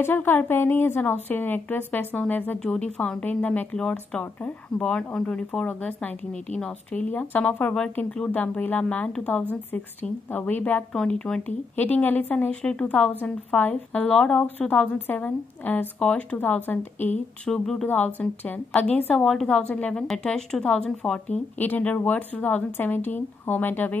Rachael Carpani is an Australian actress best known as the Jodi Fountain, the McLeod's daughter, born on 24 August 1918 Australia. Some of her work include The Umbrella Man 2016, The Way Back 2020, Hating Alison Ashley 2005, The Law Dogs 2007, uh, Scorched 2008, True Blue 2010, Against the Wall 2011, A Touch 2014, 800 Words 2017, Home and Away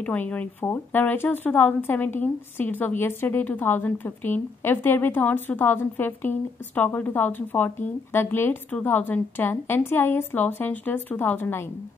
2024, The Rachels 2017, Seeds of Yesterday 2015, If There Be Thorns 2015, Stockholm 2014, The Glades 2010, NCIS Los Angeles 2009.